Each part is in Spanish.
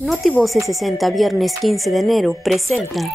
Notivoce 60, viernes 15 de enero, presenta.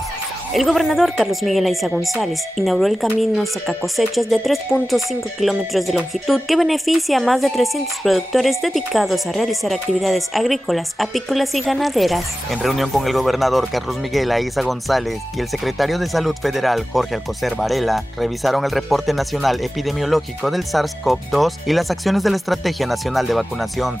El gobernador Carlos Miguel Aiza González inauguró el camino Saca Cosechas de 3.5 kilómetros de longitud que beneficia a más de 300 productores dedicados a realizar actividades agrícolas, apícolas y ganaderas. En reunión con el gobernador Carlos Miguel Aiza González y el secretario de Salud Federal Jorge Alcocer Varela, revisaron el reporte nacional epidemiológico del SARS-CoV-2 y las acciones de la Estrategia Nacional de Vacunación.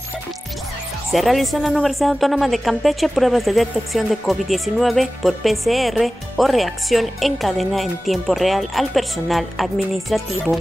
Se realizó en la Universidad Autónoma de Campeche pruebas de detección de COVID-19 por PCR o reacción en cadena en tiempo real al personal administrativo.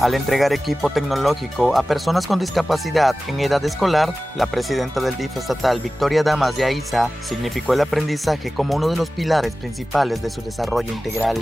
Al entregar equipo tecnológico a personas con discapacidad en edad escolar, la presidenta del DIF estatal, Victoria Damas de Aiza, significó el aprendizaje como uno de los pilares principales de su desarrollo integral.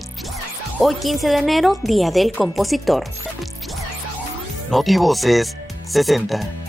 Hoy 15 de enero, Día del Compositor. Notivoces 60.